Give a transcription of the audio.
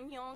Pyongyang